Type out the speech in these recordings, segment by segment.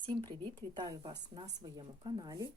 Всім привіт! Вітаю вас на своєму каналі.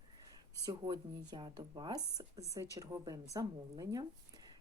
Сьогодні я до вас з черговим замовленням.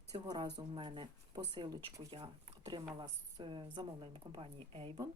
Цього разу в мене посилочку я отримала з е, замовленням компанії Avon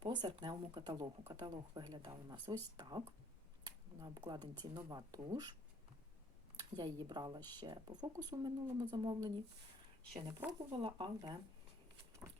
по серпневому каталогу. Каталог виглядав у нас ось так. На обкладинці нова туш. Я її брала ще по фокусу в минулому замовленні. Ще не пробувала, але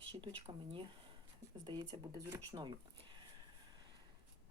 щіточка мені, здається, буде зручною.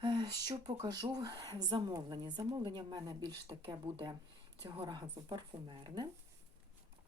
Е, Що покажу в замовленні? Замовлення в мене більш таке буде цього разу парфумерне.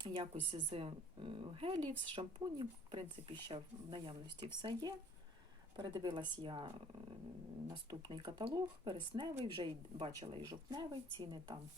Якось з е, гелів, з шампунів, в принципі, ще в наявності все є. Передивилась я е, наступний каталог, вересневий, вже бачила і жовтневий, ціни там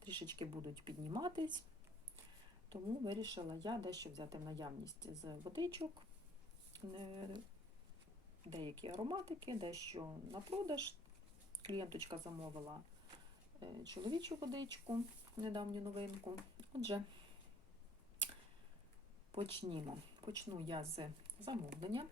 трішечки будуть підніматись. Тому вирішила я дещо взяти наявність з водичок. Деякі ароматики, дещо на продаж. Клієнточка замовила е, чоловічу водичку, недавню новинку. Отже, почнімо. Почну я з замовлення.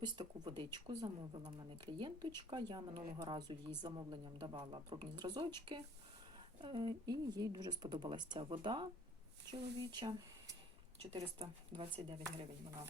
Ось таку водичку замовила мене клієнточка. Я минулого разу їй замовленням давала пробні зразочки, е, і їй дуже сподобалася ця вода чоловіча. 429 гривень вона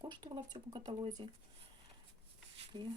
коштувала в цьому каталозі. І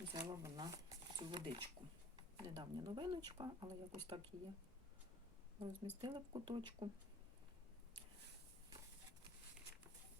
взяла вона цю водичку. Недавня новиночка, але якось так її розмістила в куточку.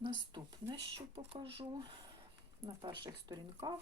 Наступне, що покажу, на перших сторінках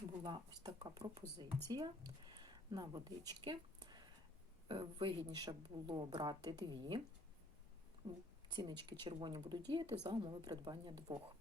була ось така пропозиція на водички. Е, Вигідніше було брати дві. Ціночки червоні будуть діяти за умови придбання двох.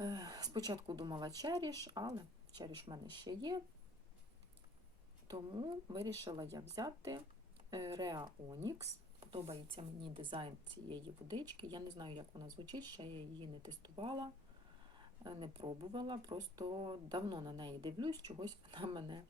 Е, Спочатку думала черіш, але черіш в мене ще є. Тому вирішила я взяти Rea Onyx. Подобається мені дизайн цієї водички. Я не знаю, як вона звучить, ще я її не тестувала, е, не пробувала. Просто давно на неї дивлюсь, чогось вона мене,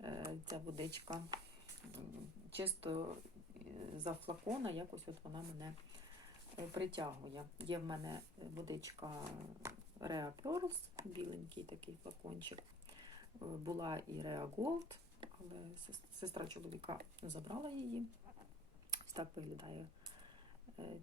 е, ця водичка, чисто за флакона, якось от вона мене притягує. Є в мене водичка Rea Pearls, біленький такий флакончик. Була і Rea Gold, але сестра чоловіка забрала її. Ось так виглядає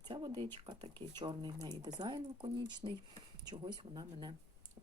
ця водичка, такий чорний в неї дизайн лаконічний. Чогось вона мене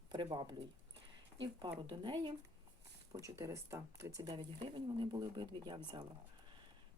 приваблює. І в пару до неї по 439 гривень вони були обидві, я взяла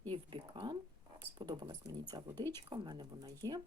і в бікам. Сподобалась мені ця водичка, в мене вона є.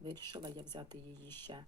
Вирішила я взяти її ще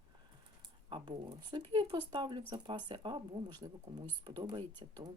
або собі поставлю в запаси, або, можливо, комусь сподобається, то,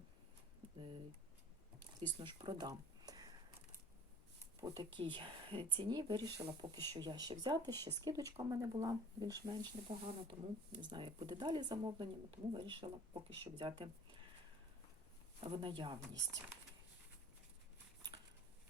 звісно ж, продам. По такій ціні вирішила поки що я ще взяти, ще скидочка в мене була більш-менш непогана, тому не знаю, як буде далі замовленнями, тому вирішила поки що взяти в наявність.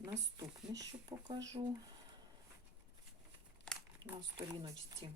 Наступне, що покажу на сторіночці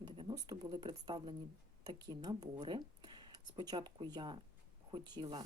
90 були представлені такі набори. Спочатку я хотіла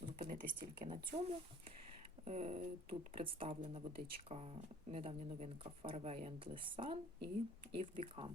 зупинитись тільки на цьому. Тут представлена водичка, недавня новинка Fairway Endless Sun і Eve Become.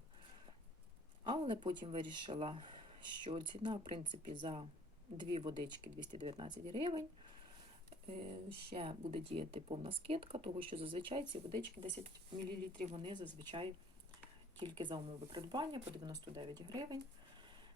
Але потім вирішила, що ціна, в принципі, за дві водички 219 гривень. Ще буде діяти повна скидка, тому що зазвичай ці водички 10 мл, вони зазвичай тільки за умови придбання по 99 гривень.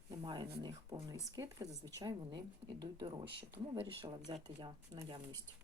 Немає на них повної скидки, зазвичай вони йдуть дорожче. Тому вирішила взяти я наявність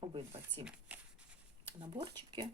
обидва ці наборчики.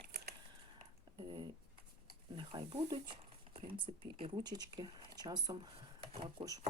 Нехай будуть, в принципі, і ручечки часом також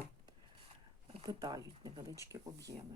питають невеличкі об'єми.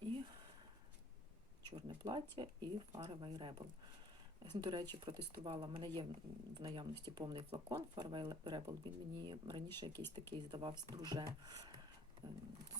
І чорне плаття, і Faraway Rebel. До речі, протестувала. У мене є в наявності повний флакон Faraway Rebel. Він мені раніше якийсь такий здавався дуже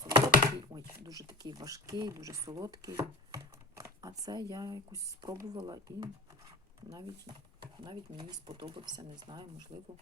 солодкий, ой, дуже такий важкий, дуже солодкий. А це я якось спробувала і навіть навіть мені сподобався, не знаю, можливо,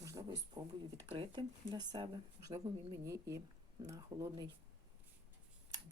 можливо, і спробую відкрити для себе. Можливо, він мені і на холодний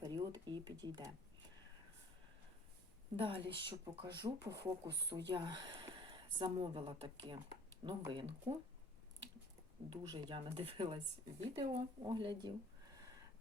період і підійде. Далі, що покажу, по фокусу я замовила таки новинку. Дуже я надивилась відео оглядів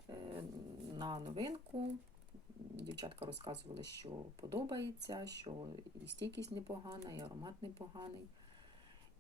е, на новинку. Дівчатка розказували, що подобається, що і стійкість непогана, і аромат непоганий.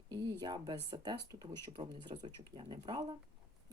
І я без затесту, тому що пробний зразочок я не брала,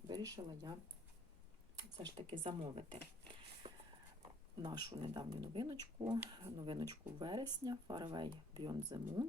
вирішила я все ж таки замовити нашу недавню новиночку, новиночку вересня, Faraway Beyond the Moon.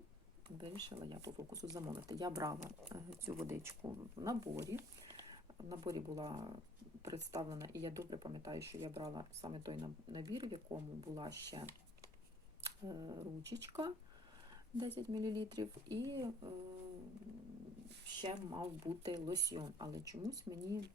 Вирішила я по фокусу замовити. Я брала е, цю водичку в наборі. В наборі була представлена, і я добре пам'ятаю, що я брала саме той набір, в якому була ще е, ручечка 10 мл, і е, ще мав бути лосьйон. Але чомусь мені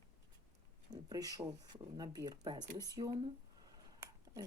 прийшов набір без лосьйону.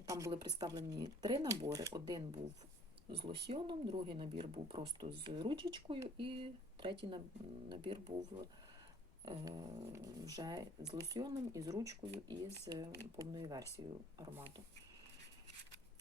Там були представлені три набори. Один був з лосьйоном, другий набір був просто з ручечкою, і третій набір був е, вже з лосьйоном, і з ручкою, і з повною версією аромату.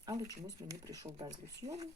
Але чомусь мені прийшов без лосьйону,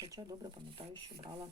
хоча добре пам'ятаю, що брала,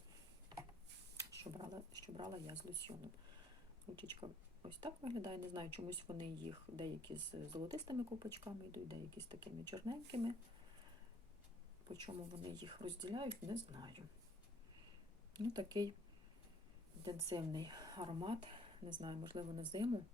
що брала, що брала я з лосьйоном. Ручечка ось так виглядає. Не знаю, чомусь вони їх деякі з золотистими ковпачками йдуть, деякі з такими чорненькими. По чому вони їх розділяють, не знаю. Ну, такий інтенсивний аромат. Не знаю, можливо, на зиму.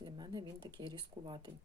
Для мене він такий різкуватий.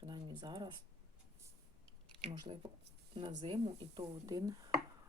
Принаймні зараз. Можливо, на зиму і то один,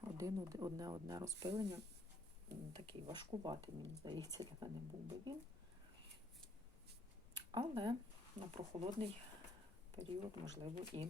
один одне одне розпилення. Такий важкуватий, мені здається, для мене був би він. Але на прохолодний період, можливо, і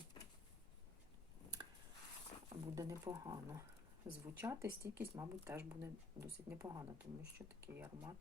буде непогано. Звучати стійкість, мабуть, теж буде досить непогано, тому що такий аромат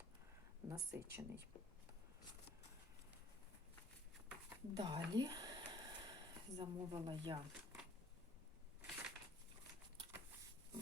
насичений. Далі замовила я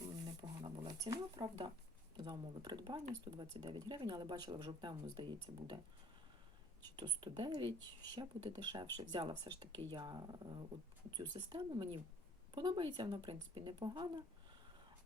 непогана була ціна, правда, за умови придбання 129 гривень, але бачила в жовтневому, здається, буде чи то 109, ще буде дешевше. Взяла все ж таки я цю систему, мені подобається, вона, в принципі, непогана.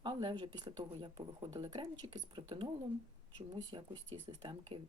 Але вже після того, як повиходили кремчики з протинолом, чомусь якось ці системки,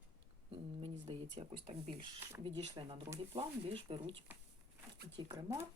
мені здається, якось так більш відійшли на другий план, більш беруть ті крема.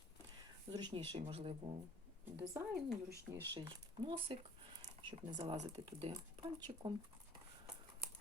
Зручніший, можливо, дизайн, зручніший носик, щоб не залазити туди пальчиком.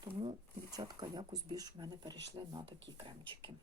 Тому дівчатка якось більш в мене перейшли на такі кремчики.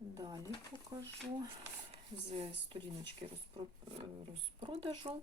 Далі покажу з сторіночки розпродажу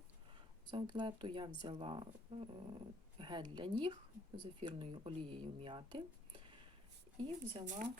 з аутлету я взяла гель для ніг з ефірною олією м'яти і взяла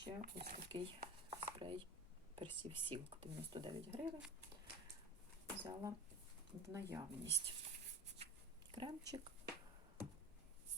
ще ось такий спрей персів Сілк 99 гривень. Взяла в наявність кремчик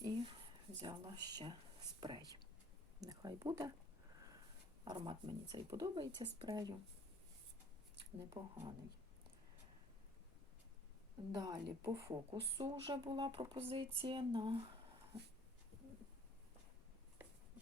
і взяла ще спрей. Нехай буде. Аромат мені цей подобається спрею. Непоганий. Далі по фокусу вже була пропозиція на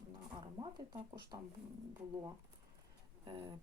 на аромати. Також там було е,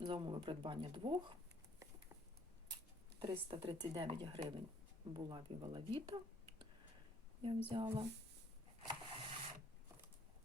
за умови придбання двох. 339 гривень була Vita, я взяла.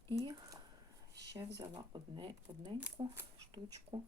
І ще взяла одне, одненьку штучку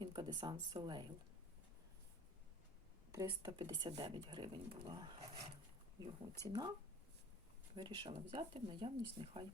Incandescent Soleil. 359 гривень була його ціна. Вирішила взяти в наявність, нехай,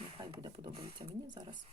нехай буде подобається мені зараз.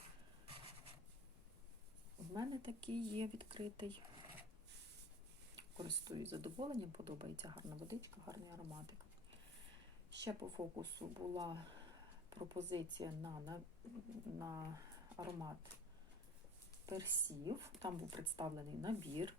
В мене такий є відкритий. Користуюсь задоволенням, подобається гарна водичка, гарний ароматик. Ще по фокусу була пропозиція на, на, на аромат персів. Там був представлений набір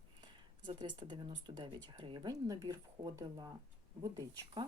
за 399 гривень. Набір входила водичка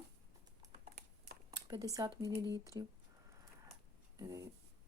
50 мл.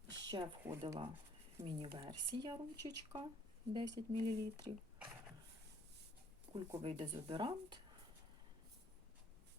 Ще входила міні-версія ручечка 10 мл. Кульковий дезодорант.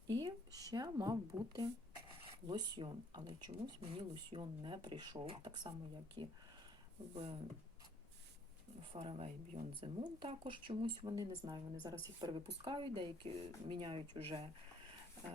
І ще мав бути лосьйон, але чомусь мені лосьйон не прийшов, так само, як і в Faraway Beyond the Moon також чомусь вони, не знаю, вони зараз їх перевипускають, деякі міняють вже е,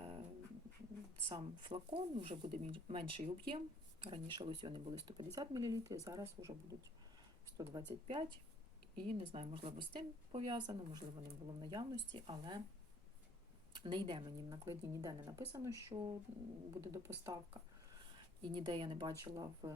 сам флакон, вже буде менший об'єм. Раніше лосьони були 150 мл, зараз вже будуть 125 І не знаю, можливо, з тим пов'язано, можливо, не було в наявності, але не йде мені в накладні, ніде не написано, що буде допоставка. І ніде я не бачила, в,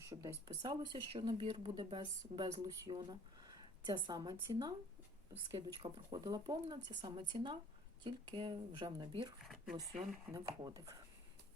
щоб десь писалося, що набір буде без, без лосьйона. Ця сама ціна, скидочка проходила повна, ця сама ціна, тільки вже в набір лосьйон не входив.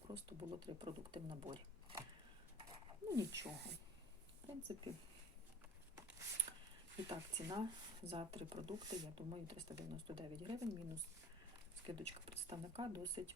Просто було три продукти в наборі. Ну нічого. В принципі, і так, ціна за три продукти, я думаю, 399 гривень, мінус скидочка представника досить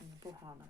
непогана.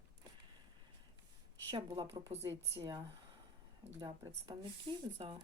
Ще була пропозиція для представників за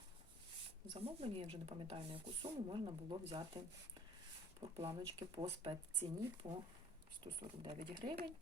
замовлення, я вже не пам'ятаю на яку суму, можна було взяти планочки по спецціні по 149 гривень.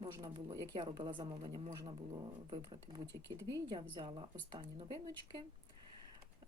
Можна було, як я робила замовлення, можна було вибрати будь-які дві. Я взяла останні новиночки.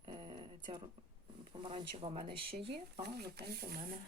Е, Ця помаранчева в мене ще є, а жовтеньку в мене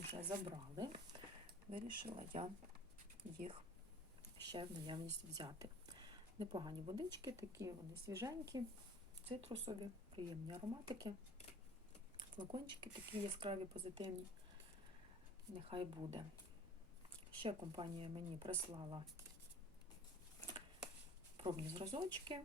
вже забрали. Вирішила я їх ще в наявність взяти. Непогані водички, такі вони свіженькі, цитрусові, приємні ароматики. Флакончики такі яскраві, позитивні. Нехай буде. Ще компанія мені прислала пробні зразочки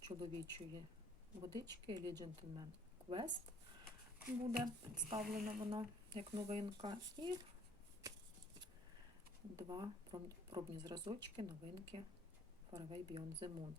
чоловічої водички Elite Gentleman Quest буде представлена вона як новинка. І два пробні зразочки, новинки Faraway Beyond the Moon.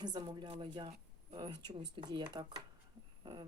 Замовляла я е, чомусь тоді я так е,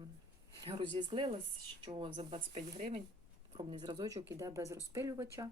розізлилась, що за 25 гривень пробний зразочок іде без розпилювача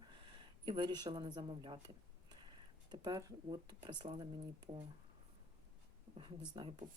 і вирішила не замовляти. Тепер от прислали мені по не знаю, по,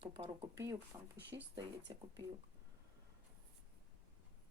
по пару копійок, там по 6 здається копійок.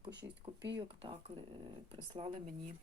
По 6 копійок, так, е, прислали мені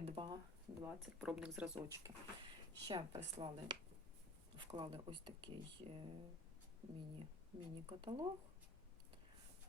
два 20 пробних зразочків. Ще прислали, вклали ось такий е, міні, міні-каталог.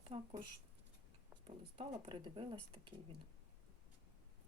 Також полистала, передивилась, такий він.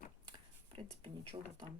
В принципі, нічого там.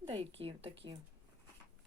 Деякі такі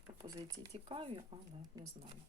пропозиції цікаві, але не знаю.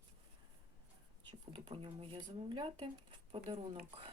Чи буду по ньому я замовляти. В подарунок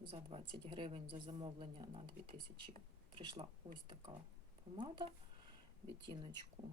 за 20 гривень за замовлення на 2000 прийшла ось така помада. Відтіночку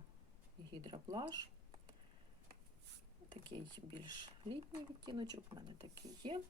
Гідра Блаш. Такий більш літній відтіночок, у мене такий є.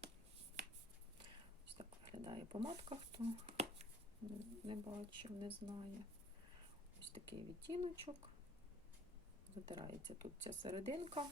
Ось так виглядає помадка, хто не бачив, не знає. Ось такий відтіночок. Затирається тут ця серединка,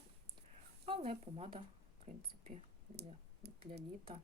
але помада, в принципі, для, для літа.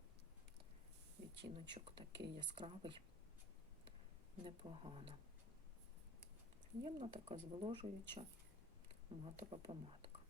Відтіночок такий яскравий, непогано. Приємна така зволожуюча матова помадка.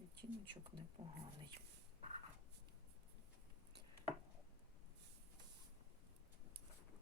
Відтіночок непоганий.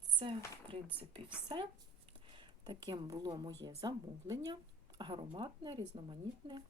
Це, в принципі, все. Таким було моє замовлення. Ароматне, різноманітне.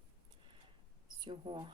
Всього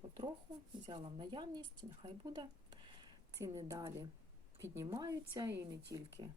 потроху взяла в наявність, нехай буде. Ціни далі піднімаються і не тільки,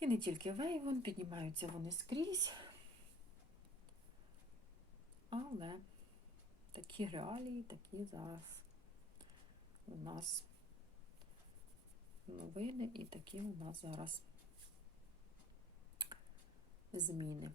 і не тільки Вейвон, піднімаються вони скрізь. Але такі реалії, такі зараз у нас новини і такі у нас зараз зміни.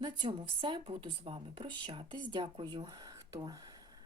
На цьому все. Буду з вами прощатись. Дякую, хто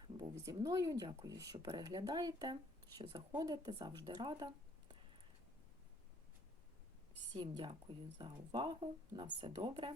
був зі мною. Дякую, що переглядаєте, що заходите, завжди рада. Всім дякую за увагу. На все добре.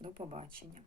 До побачення.